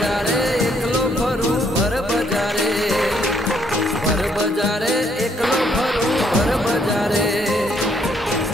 બજારે એકલો ફરું, ભર બજારે. ભર બજારે એકલો ફરું, ભર બજારે.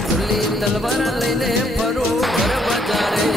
ખુલ્લી તલવાર લઈને ફરું, ભર બજારે.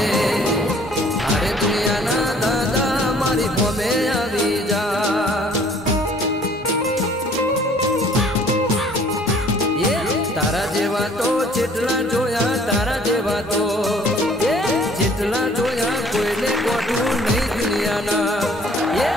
અરે દુનિયાના દાદા મારી ભોમે આવી જા. તારા જેવા તો જેટલા જોયા, તારા જેવા તો. જેટલા જોયા કોઈને ગોઠવું નહીં દુનિયાના એ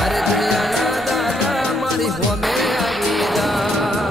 અરે દુનિયાના દાદા મારી હોમે આવી જા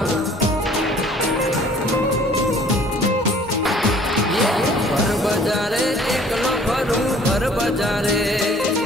એ ભર બજારે એકલો ફરું ભર બજારે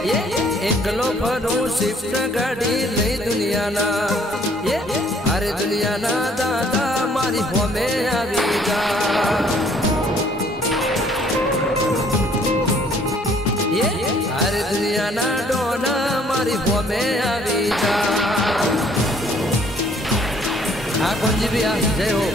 એ એકલો ફરું શિફ્ટ ગાડી લઈ દુનિયાના એ અરે દુનિયાના દાદા મારી હોમે આવી જા અરે દુનિયાના ડોના મારી હોમે આવી જા. આ કોંજી બી જય હો.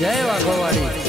જય વાઘોવાડી.